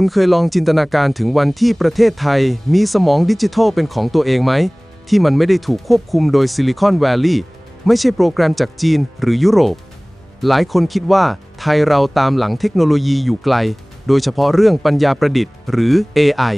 คุณเคยลองจินตนาการถึงวันที่ประเทศไทยมีสมองดิจิทัลเป็นของตัวเองไหม ที่มันไม่ได้ถูกควบคุมโดยซิลิคอนแวลลีย์ไม่ใช่โปรแกรมจากจีนหรือยุโรป หลายคนคิดว่าไทยเราตามหลังเทคโนโลยีอยู่ไกล โดยเฉพาะเรื่องปัญญาประดิษฐ์ หรือ AI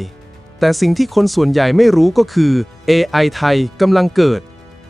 แต่สิ่งที่คนส่วนใหญ่ไม่รู้ก็คือ AI ไทยกำลังเกิด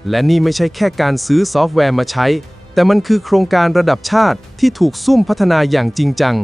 และนี่ไม่ใช่แค่การซื้อซอฟต์แวร์มาใช้ แต่มันคือโครงการระดับชาติที่ถูกซุ่มพัฒนาอย่างจริงจัง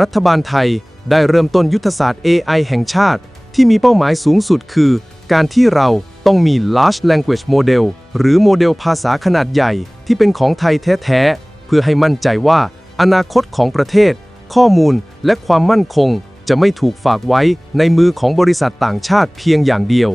รัฐบาลไทย ได้เริ่มต้นยุทธศาสตร์ AI แห่งชาติ ที่มีเป้าหมายสูงสุดคือ การที่เราต้องมี large language model หรือโมเดลภาษาขนาดใหญ่ที่เป็นของไทยแท้ ๆ เพื่อให้มั่นใจว่า อนาคตของประเทศ ข้อมูลและความมั่นคง จะไม่ถูกฝากไว้ในมือของบริษัทต่างชาติเพียงอย่างเดียว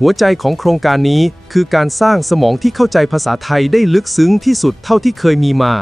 หัวใจของโครงการนี้คือการสร้างสมองที่เข้าใจภาษาไทยได้ลึกซึ้งที่สุดเท่าที่เคยมีมา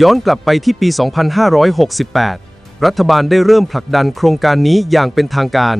ย้อนกลับไปที่ปี 2568 รัฐบาลได้เริ่มผลักดันโครงการนี้อย่างเป็นทางการ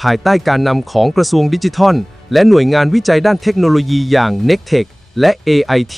ภายใต้การนำของกระทรวงดิจิทัล และหน่วยงานวิจัยด้านเทคโนโลยีอย่าง NECTEC และ AIT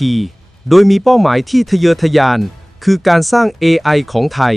โดยมีเป้าหมายที่ทะเยอทะยาน คือการสร้าง AI ของไทย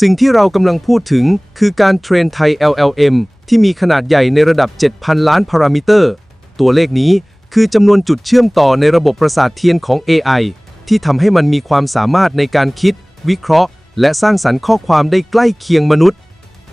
สิ่งที่เรากำลังพูดถึงคือการเทรนไทย LLM ที่มีขนาดใหญ่ในระดับ 7,000 ล้านพารามิเตอร์ ตัวเลขนี้คือจำนวนจุดเชื่อมต่อในระบบประสาทเทียนของ AI ที่ทำให้มันมีความสามารถในการคิด วิเคราะห์ และสร้างสรรค์ข้อความได้ใกล้เคียงมนุษย์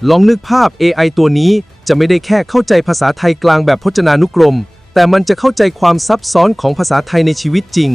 ลองนึกภาพ AI ตัวนี้จะไม่ได้แค่เข้าใจภาษาไทยกลางแบบพจนานุกรม แต่มันจะเข้าใจความซับซ้อนของภาษาไทยในชีวิตจริง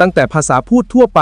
ตั้งแต่ภาษาพูดทั่วไป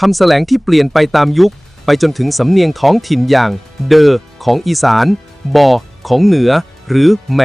คำแสลงที่เปลี่ยนไปตามยุค ไปจนถึงสำเนียงท้องถิ่นอย่าง เดอของอีสาน บอ ของเหนือ หรือแหม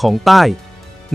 ของใต้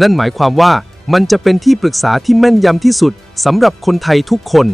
นั่นหมายความว่ามันจะเป็นที่ปรึกษาที่แม่นยำที่สุดสำหรับคนไทยทุกคน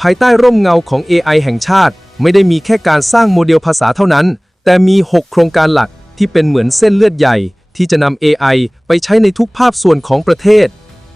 ภายใต้ร่มเงาของ AI แห่งชาติ ไม่ได้มีแค่การสร้างโมเดลภาษาเท่านั้น แต่มี 6 โครงการหลักที่เป็นเหมือนเส้นเลือดใหญ่ ที่จะนำ AI ไปใช้ในทุกภาคส่วนของประเทศ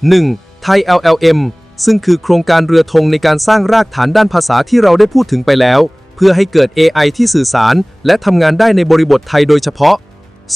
1. ไทย LLM ซึ่งคือโครงการเรือธงในการสร้างรากฐานด้านภาษาที่เราได้พูดถึงไปแล้ว เพื่อให้เกิด AI ที่สื่อสาร และทำงานได้ในบริบทไทยโดยเฉพาะ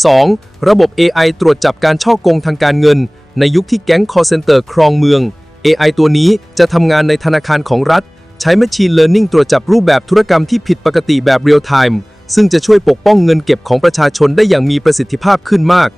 2. ระบบ AI ตรวจจับการช่อกงทางการเงิน ในยุคที่แก๊ง call center ครองเมือง AI ตัวนี้จะทำงานในธนาคารของรัฐ ใช้ Machine Learning ตรวจจับรูปแบบธุรกรรมที่ผิดปกติแบบ Real Time ซึ่งจะช่วยปกป้องเงินเก็บของประชาชนได้อย่างมีประสิทธิภาพขึ้นมาก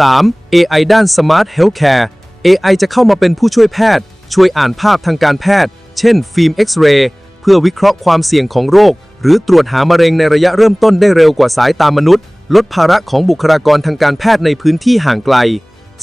3. AI ด้าน Smart Healthcare AI จะเข้ามาเป็นผู้ช่วยแพทย์ ช่วยอ่านภาพทางการแพทย์ เช่น ฟิล์มเอ็กซเรย์เพื่อวิเคราะห์ความเสี่ยงของโรค หรือตรวจหามะเร็งในระยะเริ่มต้นได้เร็วกว่าสายตามนุษย์ ลดภาระของบุคลากรทางการแพทย์ในพื้นที่ห่างไกล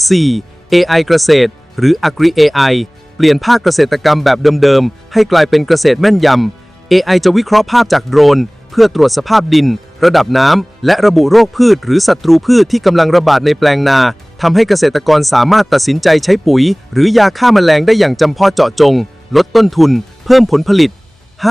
4. AI เกษตร หรือ Agri AI เปลี่ยนภาคเกษตรกรรมแบบเดิมๆ ให้กลายเป็นเกษตรแม่นยำ AI จะวิเคราะห์ภาพจากโดรน เพื่อตรวจสภาพดิน ระดับน้ำ และระบุโรคพืช หรือศัตรูพืชที่กำลังระบาดในแปลงนาทำให้เกษตรกรสามารถตัดสินใจใช้ปุ๋ย หรือยาฆ่าแมลงได้อย่างจำเพาะเจาะจง ลดต้นทุน เพิ่มผลผลิต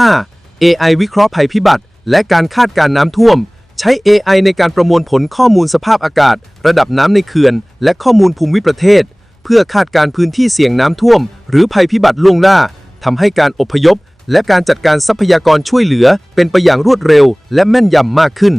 5. AI วิเคราะห์ภัยพิบัติ และการคาดการณ์น้ำท่วม ใช้ AI ในการประมวลผลข้อมูลสภาพอากาศ ระดับน้ำในเขื่อน และข้อมูลภูมิประเทศ เพื่อคาดการพื้นที่เสี่ยงน้ำท่วม หรือภัยพิบัติล่วงหน้าทำให้การอพยพ และการจัดการทรัพยากรช่วยเหลือ เป็นไปอย่างรวดเร็ว และแม่นยำมากขึ้น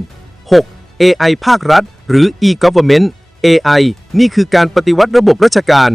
6. AI ภาครัฐ หรือ e-government AI นี่คือการปฏิวัติระบบราชการ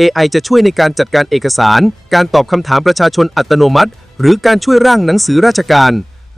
AI จะช่วยในการจัดการเอกสาร การตอบคำถามประชาชนอัตโนมัติ หรือการช่วยร่างหนังสือราชการ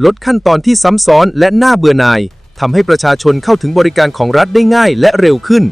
ลดขั้นตอนที่ซ้ำซ้อนและน่าเบื่อหน่ายทำให้ประชาชนเข้าถึงบริการของรัฐได้ง่ายและเร็วขึ้น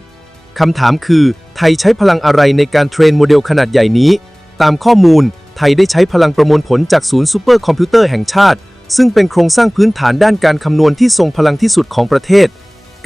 คำถามคือ ไทยใช้พลังอะไรในการเทรนโมเดลขนาดใหญ่นี้ ตามข้อมูล ไทยได้ใช้พลังประมวลผลจากศูนย์ซูเปอร์คอมพิวเตอร์แห่งชาติ ซึ่งเป็นโครงสร้างพื้นฐานด้านการคำนวณที่ทรงพลังที่สุดของประเทศ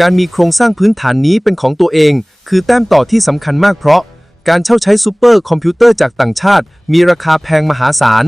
การมีโครงสร้างพื้นฐานนี้เป็นของตัวเอง คือแต้มต่อที่สำคัญมากเพราะ การเช่าใช้ซูเปอร์คอมพิวเตอร์จากต่างชาติ มีราคาแพงมหาศาล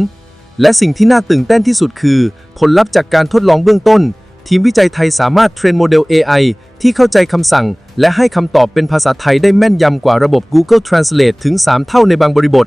และสิ่งที่น่าตื่นเต้นที่สุดคือ ผลลัพธ์จากการทดลองเบื้องต้น ทีมวิจัยไทยสามารถเทรนโมเดล AI ที่เข้าใจคำสั่ง และให้คำตอบเป็นภาษาไทยได้แม่นยำกว่าระบบ Google Translate ถึง 3 เท่าในบางบริบท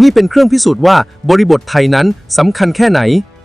นี่เป็นเครื่องพิสูจน์ว่าบริบทไทยนั้นสำคัญแค่ไหน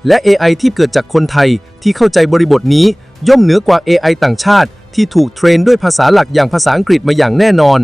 และ AI ที่เกิดจากคนไทยที่เข้าใจบริบทนี้ ย่อมเหนือกว่า AI ต่างชาติ ที่ถูกเทรนด้วยภาษาหลักอย่างภาษาอังกฤษมาอย่างแน่นอน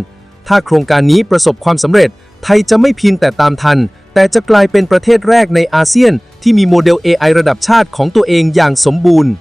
ถ้าโครงการนี้ประสบความสำเร็จ ไทยจะไม่เพียงแต่ตามทัน แต่จะกลายเป็นประเทศแรกในอาเซียน ที่มีโมเดล AI ระดับชาติของตัวเองอย่างสมบูรณ์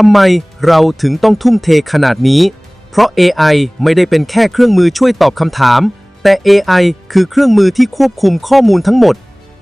ทำไมเราถึงต้องทุ่มเทขนาดนี้ เพราะ AI ไม่ได้เป็นแค่เครื่องมือช่วยตอบคำถาม แต่ AI คือเครื่องมือที่ควบคุมข้อมูลทั้งหมด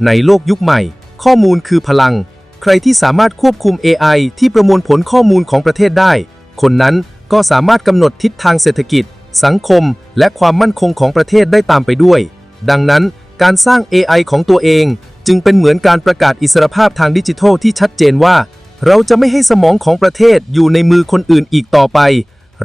ในโลกยุคใหม่ ข้อมูลคือพลัง ใครที่สามารถควบคุม AI ที่ประมวลผลข้อมูลของประเทศได้ คนนั้นก็สามารถกำหนดทิศทางเศรษฐกิจ สังคม และความมั่นคงของประเทศได้ตามไปด้วย ดังนั้นการสร้าง AI ของตัวเอง จึงเป็นเหมือนการประกาศอิสรภาพทางดิจิทัลที่ชัดเจนว่า เราจะไม่ให้สมองของประเทศอยู่ในมือคนอื่นอีกต่อไป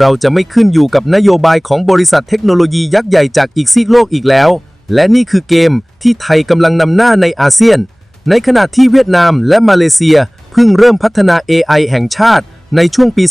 เราจะไม่ขึ้นอยู่กับนโยบายของบริษัทเทคโนโลยียักษ์ใหญ่จากอีกซีกโลกอีกแล้ว และนี่คือเกมที่ไทยกำลังนำหน้าในอาเซียน ในขณะที่เวียดนามและมาเลเซียเพิ่งเริ่มพัฒนา AI แห่งชาติในช่วงปี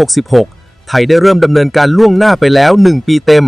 2566 ไทยได้เริ่มดำเนินการล่วงหน้าไปแล้ว 1 ปีเต็ม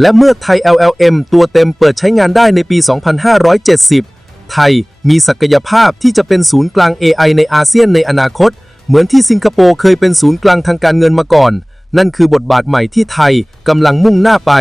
และเมื่อไทย LLM ตัวเต็มเปิดใช้งานได้ในปี 2570 ไทย มีศักยภาพที่จะเป็นศูนย์กลาง AI ในอาเซียนในอนาคต เหมือนที่สิงคโปร์เคยเป็นศูนย์กลางทางการเงินมาก่อน นั่นคือบทบาทใหม่ที่ไทยกำลังมุ่งหน้าไป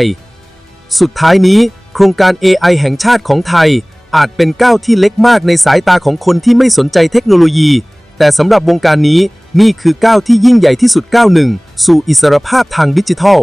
สุดท้ายนี้ โครงการ AI แห่งชาติของไทย อาจเป็นก้าวที่เล็กมากในสายตาของคนที่ไม่สนใจเทคโนโลยี แต่สำหรับวงการนี้นี่คือก้าวที่ยิ่งใหญ่ที่สุดก้าวหนึ่งสู่อิสรภาพทางดิจิทัล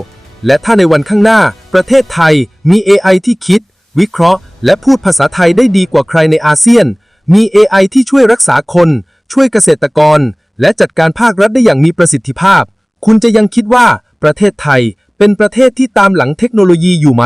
และถ้าในวันข้างหน้า ประเทศไทยมี AI ที่คิด วิเคราะห์ และพูดภาษาไทยได้ดีกว่าใครในอาเซียน มี AI ที่ช่วยรักษาคน ช่วยเกษตรกร และจัดการภาครัฐได้อย่างมีประสิทธิภาพ คุณจะยังคิดว่าประเทศไทยเป็นประเทศที่ตามหลังเทคโนโลยีอยู่ไหม